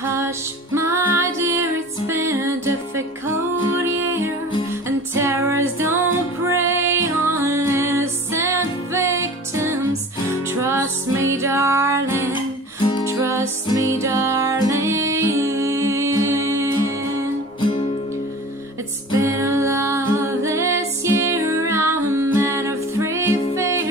hush, my dear, it's been a difficult year, and terrors don't prey on innocent victims. Trust me, darling, trust me, darling.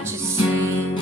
What you see.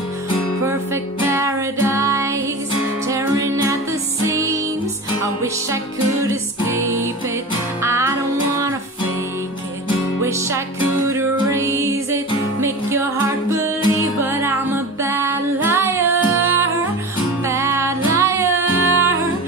Perfect paradise, tearing at the seams. I wish I could escape it. I don't wanna fake it. Wish I could erase it, make your heart believe, but I'm a bad liar, bad liar.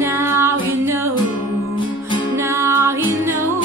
Now you know, now you know,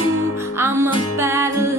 I'm a bad liar,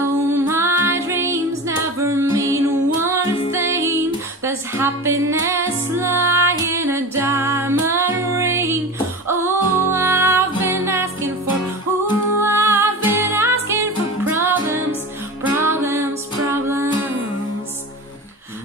All my dreams never mean one thing? There's happiness lie in a diamond ring. Oh, I've been asking for, oh, I've been asking for problems, problems, problems.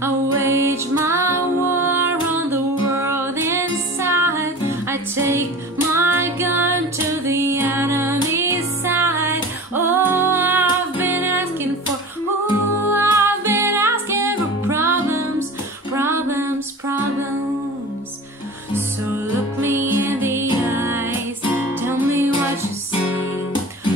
I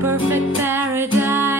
Perfect paradise,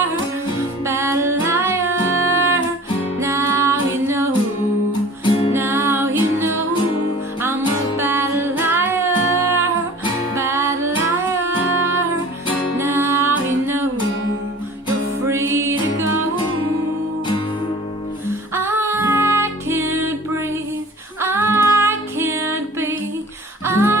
I